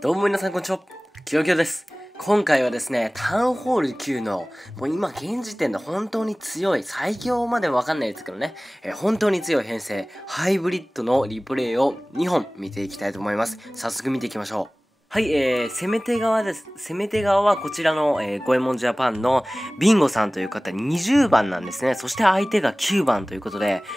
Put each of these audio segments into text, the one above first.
どうも皆さんこんにちは。キヨキヨです。今回はですね、タウンホール9の、もう今現時点で本当に強い、最強までわかんないですけどね、えー本当に強い編成、ハイブリッドのリプレイを2本見ていきたいと思います。早速見ていきましょう。はい、えー、攻め手側です。攻め手側はこちらの、えー、ゴエモンジャパンのビンゴさんという方20番なんですね。そして相手が9番ということで、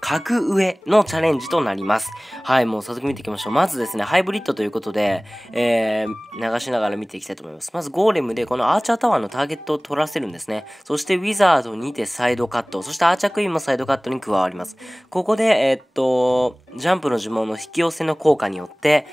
格上のチャレンジとなります。はい、もう早速見ていきましょう。まずですね、ハイブリッドということで、えー、流しながら見ていきたいと思います。まずゴーレムでこのアーチャータワーのターゲットを取らせるんですね。そしてウィザードにてサイドカット、そしてアーチャークイーンもサイドカットに加わります。ここで、えーっと、ジャンプの呪文の引き寄せの効果によって、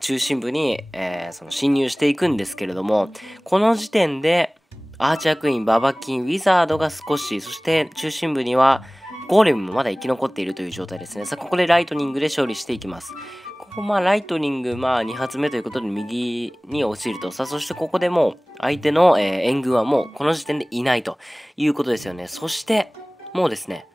中心部に、えーその侵入していくんですけれども、この時点で、アーチャークイーン、ババキン、ウィザードが少し、そして中心部には、ゴーレムもまだ生き残っているという状態ですね。さあ、ここでライトニングで勝利していきます。ここ、まあ、ライトニング、まあ、2発目ということで右に落ちると。さあ、そしてここでもう、相手の、えー援軍はもう、この時点でいないということですよね。そして、もうですね、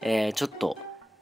えーちょっと、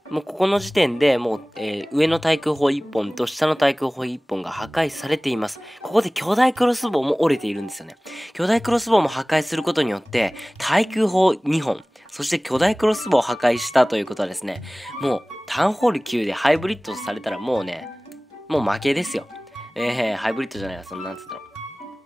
もうここの時点でもう、えー上の対空砲1本と下の対空砲1本が破壊されています。ここで巨大クロスボウも折れているんですよね。巨大クロスボウも破壊することによって、対空砲2本、そして巨大クロスボウを破壊したということはですね、もうタウンホール9でハイブリッドされたらもうね、もう負けですよ。えー、ハイブリッドじゃないわ、そのなんつうの。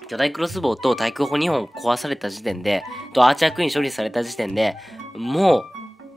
巨大クロスボウと対空砲2本壊された時点で、とアーチャークイーン処理された時点で、もう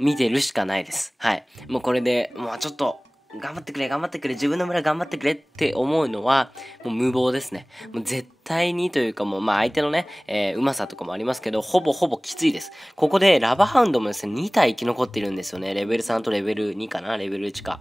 見てるしかないです。はい。もうこれで、もうちょっと、頑張ってくれ、頑張ってくれ、自分の村頑張ってくれって思うのは、もう無謀ですね。もう絶対にというかもう、まあ相手のね、えーうまさとかもありますけど、ほぼほぼきついです。ここでラバハウンドもですね、2体生き残ってるんですよね。レベル3とレベル2かな、レベル1か。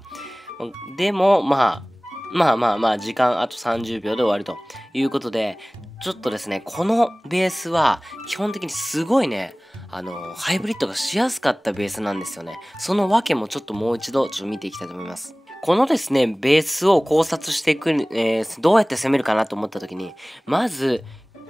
でも、まあ、まあまあまあ、時間あと30秒で終わるということで、ちょっとですね、このベースは基本的にすごいね、あの、ハイブリッドがしやすかったベースなんですよね。その訳もちょっともう一度ちょっと見ていきたいと思います。このですね、ベースを考察していく、えーどうやって攻めるかなと思った時に、まず、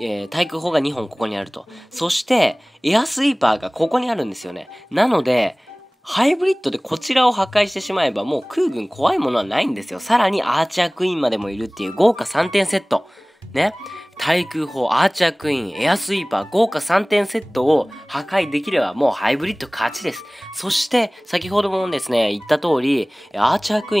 えー対空砲が2本ここにあると。そして、エアスイーパーがここにあるんですよね。なので、ハイブリッドでこちらを破壊してしまえばもう空軍怖いものはないんですよ。さらにアーチャークイーンまでもいるっていう豪華3点セット。ね。対空砲、アーチャークイーン、エアスイーパー、豪華3点セットを破壊できればもうハイブリッド勝ちです。そして、先ほどもですね、言った通り、アーチャークイ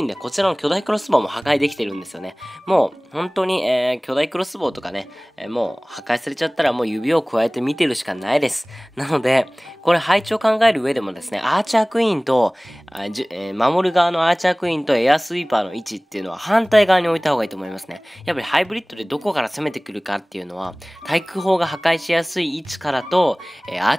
ーンでこちらの巨大クロスボウも破壊できてるんですよね。もう、本当に、えー巨大クロスボウとかね、えーもう破壊されちゃったらもう指を加えて見てるしかないです。なので、これ配置を考える上でもですね、アーチャークイーンと、あじえー守る側のアーチャークイーンとエアスイーパーの位置っていうのは反対側に置いた方がいいと思いますね。やっぱりハイブリッドでどこから攻めてくるかっていうのは、対空砲が破壊しやすい位置からと、えーアー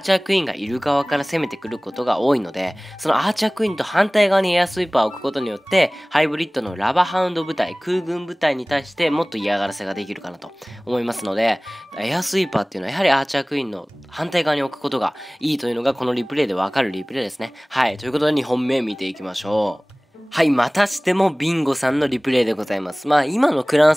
チャークイーンがいる側から攻めてくることが多いので、そのアーチャークイーンと反対側にエアスイーパーを置くことによって、ハイブリッドのラバハウンド部隊、空軍部隊に対してもっと嫌がらせができるかなと思いますので、エアスイーパーっていうのはやはりアーチャークイーンの反対側に置くことがいいというのがこのリプレイでわかるリプレイですね。はい。ということで2本目見ていきましょう。はい、またしてもビンゴさんのリプレイでございます。まあ今のクラン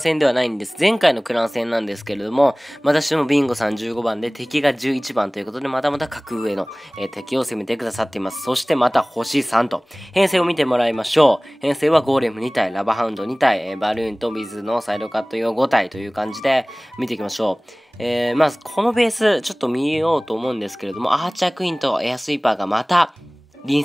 戦ではないんです。前回のクラン戦なんですけれども、またしてもビンゴさん15番で敵が11番ということで、またまた格上の、えー敵を攻めてくださっています。そしてまた星3と、編成を見てもらいましょう。編成はゴーレム2体、ラバハウンド2体、えーバルーンとビズのサイドカット用5体という感じで見ていきましょう。えーまずこのベースちょっと見ようと思うんですけれども、アーチャークイーンとエアスイーパーがまた隣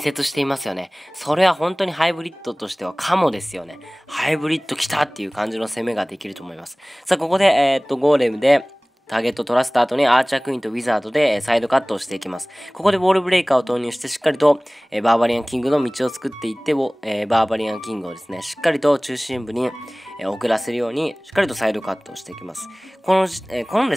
接していますよね。それは本当にハイブリッドとしてはカモですよね。ハイブリッド来たっていう感じの攻めができると思います。さあ、ここで、えーっと、ゴーレムで、ターゲットを取らせた後にアーチャークイーンとウィザードでサイドカットをしていきます。ここでボールブレイカーを投入してしっかりと、バーバリアンキングの道を作っていって、バーバリアンキングをですね、しっかりと中心部に、えー送らせるように、しっかりとサイドカットをしていきます。この、こので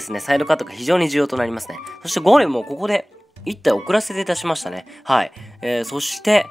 すね、サイドカットが非常に重要となりますね。そしてゴーレムもここで1体遅らせて出しましたね。はい。えーそして、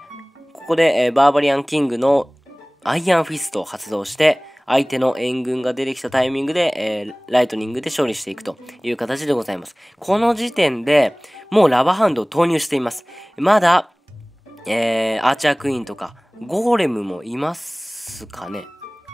ここで、えーバーバリアンキングのアイアンフィストを発動して、相手の援軍が出てきたタイミングで、えーライトニングで勝利していくという形でございます。この時点でもうラバハンドを投入しています。まだ、えーアーチャークイーンとか、ゴーレムもいますかね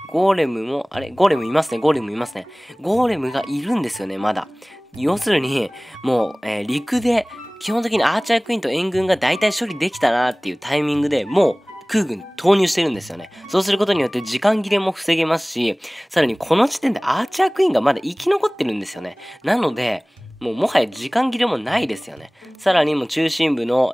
ゴーレムも、あれ？ゴーレムいますね、ゴーレムいますね。ゴーレムがいるんですよね、まだ。要するに、もう、えー陸で、基本的にアーチャークイーンと援軍が大体処理できたなっていうタイミングでもう空軍投入してるんですよね。そうすることによって時間切れも防げますし、さらにこの時点でアーチャークイーンがまだ生き残ってるんですよね。なので、もうもはや時間切れもないですよね。さらにもう中心部の、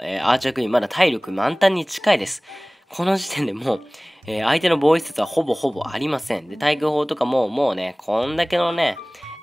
えー、アーチャークイーンまだ体力満タンに近いです。この時点でもう、えー、相手の防衛施設はほぼほぼありません。で、対空砲とかももうね、こんだけのね、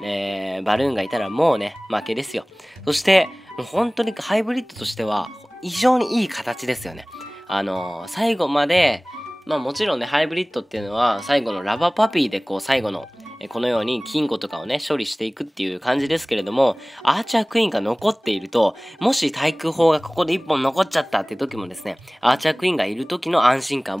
えー、バルーンがいたらもうね、負けですよ。そして、本当にハイブリッドとしては、非常にいい形ですよね。あのー、最後まで、まあもちろんね、ハイブリッドっていうのは、最後のラバーパピーでこう、最後の、このように金庫とかをね、処理していくっていう感じですけれども、アーチャークイーンが残っていると、もし対空砲がここで1本残っちゃったっていう時もですね、アーチャークイーンがいる時の安心感、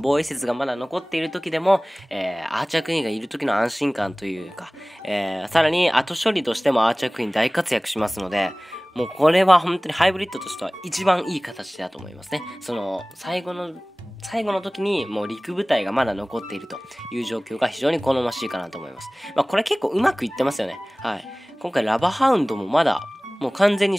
防衛施設がまだ残っている時でも、えー、アーチャークイーンがいる時の安心感というか、えー、さらに後処理としてもアーチャークイーン大活躍しますので、もうこれは本当にハイブリッドとしては一番いい形だと思いますね。その最後の最後の時にもう陸部隊がまだ残っているという状況が非常に好ましいかなと思います。まあ、これ結構うまくいってますよね。はい。今回ラバハウンドもまだもう完全に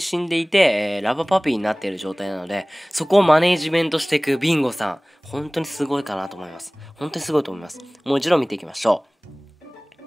死んでいて、えー、ラバパピーになっている状態なので、そこをマネージメントしていくビンゴさん、本当にすごいかなと思います。本当にすごいと思います。もう一度見ていきましょう。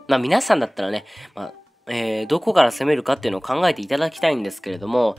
まあ皆さんだったらね、まあ、えー、どこから攻めるかっていうのを考えていただきたいんですけれども、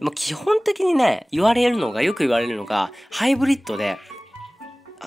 もう基本的にね、言われるのが、よく言われるのが、ハイブリッドで、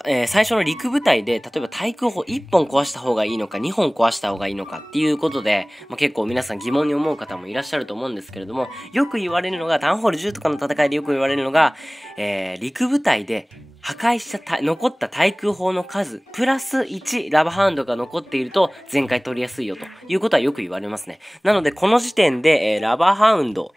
えー、最初の陸部隊で、例えば対空砲1本壊した方がいいのか、2本壊した方がいいのかっていうことで、まあ、結構皆さん疑問に思う方もいらっしゃると思うんですけれども、よく言われるのが、タウンホール10とかの戦いでよく言われるのが、えー、陸部隊で破壊した残った対空砲の数、プラス1ラバハウンドが残っていると全開取りやすいよということはよく言われますね。なのでこの時点で、えー、ラバハウンド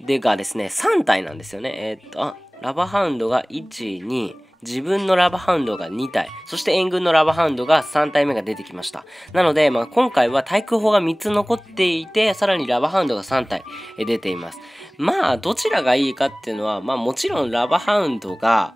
でがですね、3体なんですよね。えー、っと、あ、ラバハウンドが1、2、自分のラバハウンドが2体、そして援軍のラバハウンドが3体目が出てきました。なので、まあ、今回は対空砲が3つ残っていて、さらにラバハウンドが3体出ています。まあ、どちらがいいかっていうのは、まあもちろんラバハウンドが、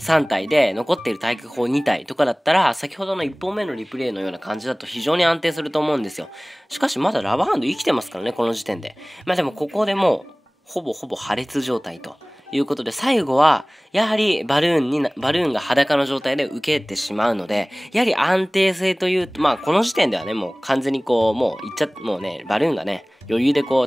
3体で残っている対局法2体とかだったら先ほどの1本目のリプレイのような感じだと非常に安定すると思うんですよ。しかしまだラバーハンド生きてますからねこの時点で。まあでもここでもうほぼほぼ破裂状態と。いうことで最後はやはりバルーンにバルーンが裸の状態で受けてしまうのでやはり安定性というまあこの時点ではねもう完全にこうもういっちゃもうねバルーンがね余裕でこう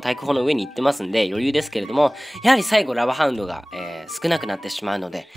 対空砲の上に行ってますんで余裕ですけれどもやはり最後ラバハウンドが、えー、少なくなってしまうので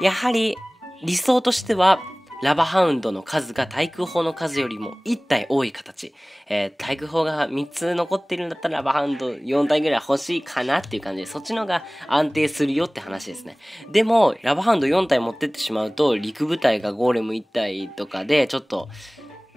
やはり理想としてはラバハウンドの数が対空砲の数よりも1体多い形、えー、対空砲が3つ残ってるんだったらラバハウンド4体ぐらい欲しいかなっていう感じでそっちのが安定するよって話ですね。でもラバハウンド4体持ってってしまうと陸部隊がゴーレム1体とかでちょっと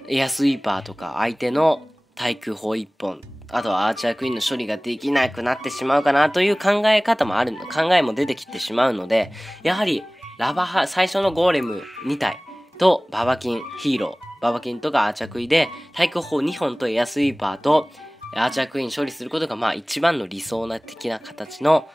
エアスイーパーとか相手の対空砲1本あとはアーチャークイーンの処理ができなくなってしまうかなという考え方もある考えも出てきてしまうのでやはりラバハ、最初のゴーレム2体とババキン、ヒーロー、ババキンとかアーチャークイで、対空砲2本とエアスイーパーとアーチャークイーン処理することが、まあ一番の理想な的な形の、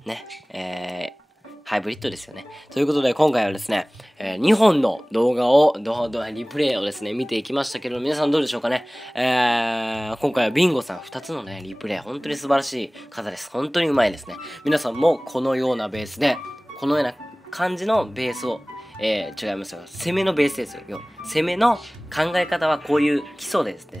ね、えー、ハイブリッドですよね。ということで、今回はですね、えー、2本の動画を、動画、リプレイをですね、見ていきましたけど、皆さんどうでしょうかね。えー、今回はビンゴさん2つのね、リプレイ、本当に素晴らしい方です。本当にうまいですね。皆さんもこのようなベースで、このような感じのベースを、えー、違いますよ。攻めのベースですよ。攻めの考え方はこういう基礎ですで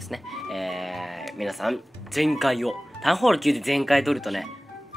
すね、えー、皆さん全開を。タウンホール9で全開取るとね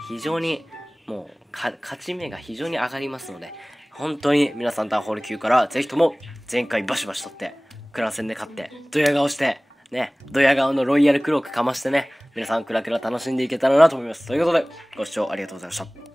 非常にもう勝ち目が非常に上がりますので本当に皆さんタウンホール9からぜひとも全開バシバシ取ってクラン戦で勝ってドヤ顔してねドヤ顔のロイヤルクロークかましてね皆さんクラクラ楽しんでいけたらなと思います。ということでご視聴ありがとうございました。